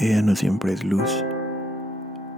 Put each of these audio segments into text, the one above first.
Ella no siempre es luz,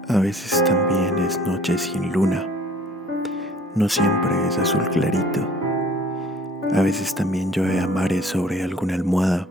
a veces también es noche sin luna, no siempre es azul clarito, a veces también llueve a mares sobre alguna almohada.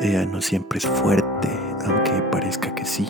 Ella no siempre es fuerte, aunque parezca que sí.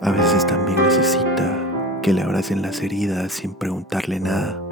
A veces también necesita que le abracen las heridas sin preguntarle nada.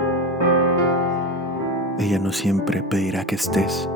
Ella no siempre pedirá que estés.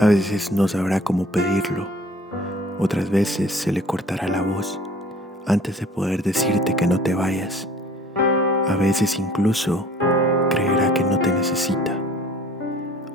A veces no sabrá cómo pedirlo otras veces se le cortará la voz antes de poder decirte que no te vayas. A veces incluso creerá que no te necesita.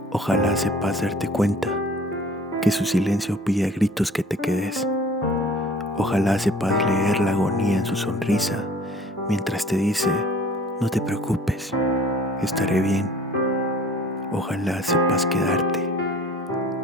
Ojalá sepas darte cuenta que su silencio pide gritos que te quedes. Ojalá sepas leer la agonía en su sonrisa mientras te dice, no te preocupes, estaré bien. Ojalá sepas quedarte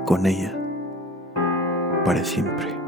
con ella para siempre.